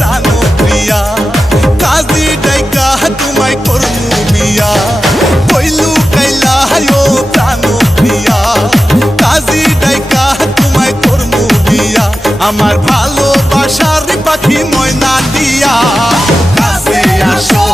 প্রাণ প্রিয়া কাজী ডাইকা তোমায় করমু বিয়া কইলু কাইলা ও প্রাণ প্রিয়া কাজী ডাইকা আমার ভালোবাসার পাখি ময়না দিয়া কাছে আসো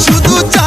শুধু চাই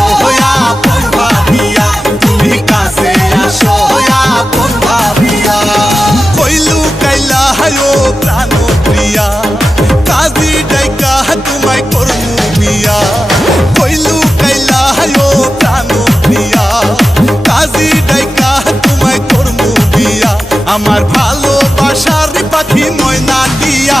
ভালোবাসার পাখি ময়না দিয়া।